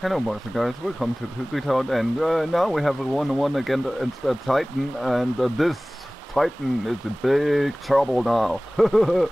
Hello boys and guys, welcome to Town and uh, now we have a one-on-one again against uh, Titan and uh, this Titan is in big trouble now. oh,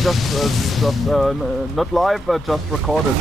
just, uh, just uh, not live, but just recorded.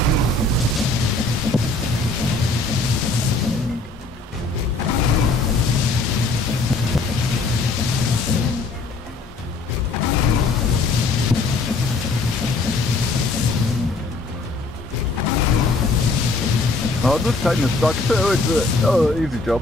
Oh, this Titan is stuck, so it's a uh, easy job.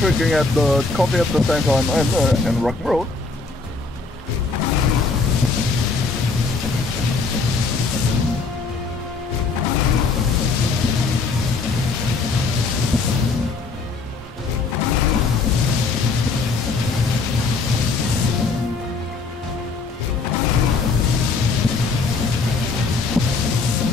Drinking at the coffee at the same time and, uh, and rock and roll.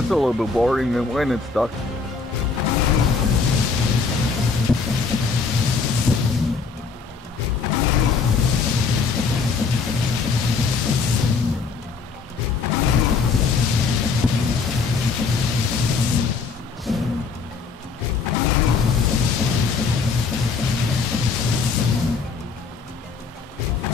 That's a little bit boring when it's stuck.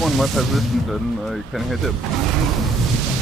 Someone my position, then uh, you can hit.